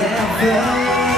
forever.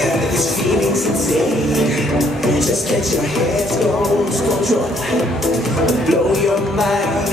head is feelings insane Just get your head close control. Blow your mind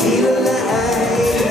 Feel alive.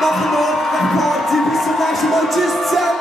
Machen wir nach Party bis zum nächsten Mal.